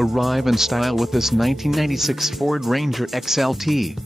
arrive in style with this 1996 Ford Ranger XLT.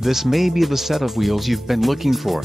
This may be the set of wheels you've been looking for.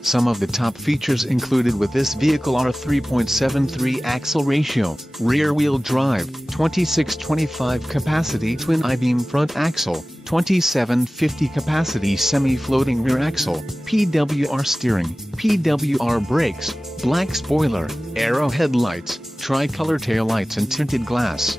Some of the top features included with this vehicle are 3.73 axle ratio, rear-wheel drive, 2625 capacity twin I-beam front axle, 2750 capacity semi-floating rear axle, PWR steering, PWR brakes, black spoiler, aero headlights, tricolor taillights and tinted glass.